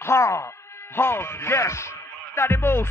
Ha! Ha! Yes! Daddy move!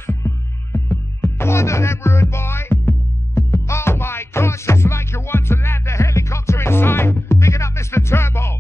Wonder that rude boy! Oh my gosh, it's like you want to land a helicopter inside! Picking up Mr. Turbo!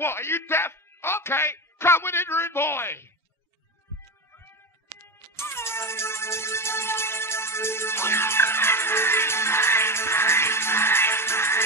What, are you deaf? Okay, come with it, rude boy.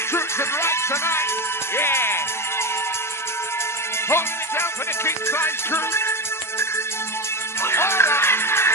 Truth and rights tonight. Yeah. Holding it down for the king size crew. All right.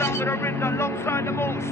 down with a wind alongside the most.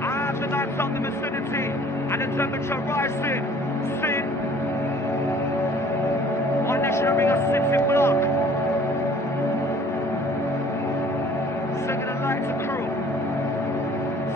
After that sound the vicinity and the temperature rising. Sin. On that should be a six in block. Second the lights of crew.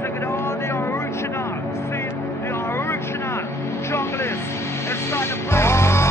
Second of all the original. Sin, the original junglist inside the place.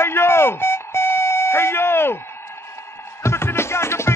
Hey yo! Hey yo! Let me see the guy.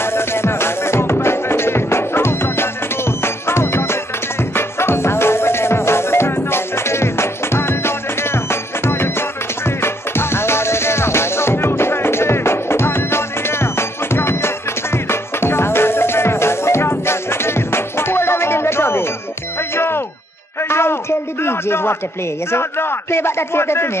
to play, you see? Not that. Play back that tape to me.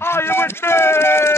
Are you with me?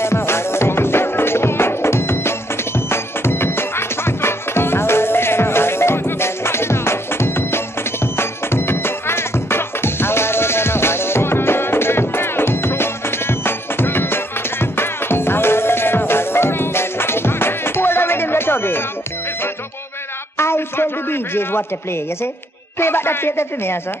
what to play, you see? Play back that tape there for me, sir.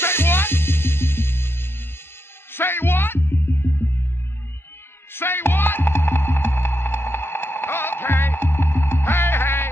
Say what? Say what? Say what? Okay. Hey, hey.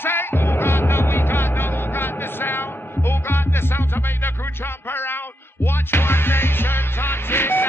Say who got the, we got the, who got the sound? Who got the sound to make the crew jump around? Watch One Nation touch.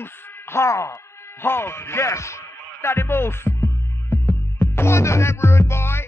moves. Ha, ha, yes. Daddy move. Wonder neighborhood boy.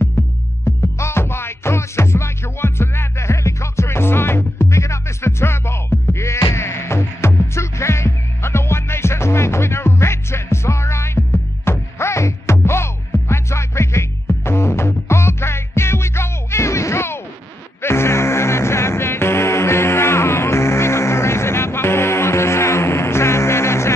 Oh my gosh, it's like you want to land a helicopter inside. Picking up Mr. Turbo. Yeah. 2K and the One Nation's Bank winner.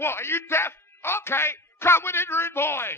What, are you deaf? Okay, come with it, rude boy.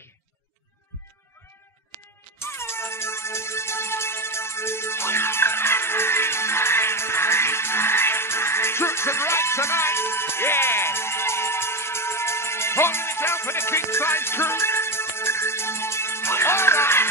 Truth and right tonight. Yeah. Holding it down for the king size crew. All right.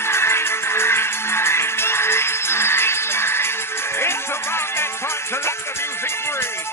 It's about that time to let the music breathe.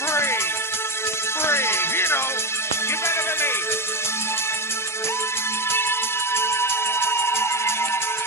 Breathe. Breathe.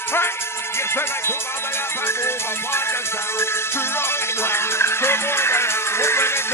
Hey, to bubble up and move sound. To to move it. Moving it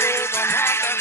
move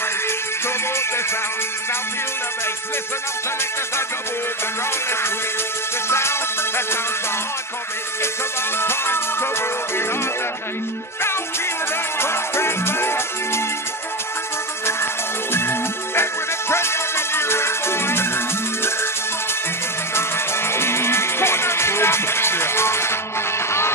place. To move the sound. Now feel the bass. Listen up, move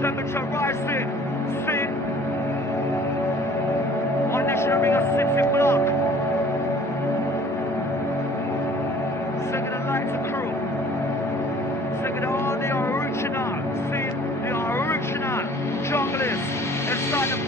temperature rising. Sin. One Nation bring a city block. Second the lights are crew. Second all the original, see the original junglers inside the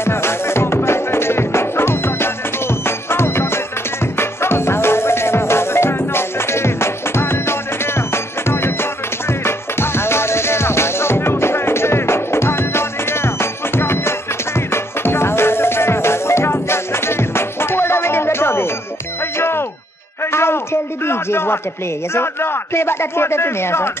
to play, you see? Not, not. Play back that tape to me, you?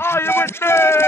Are you with me?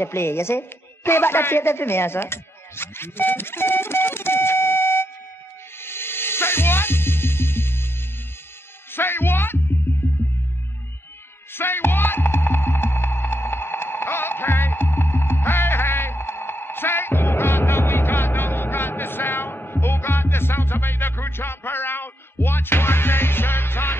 to play, you see? Play back that tape there for me, sir.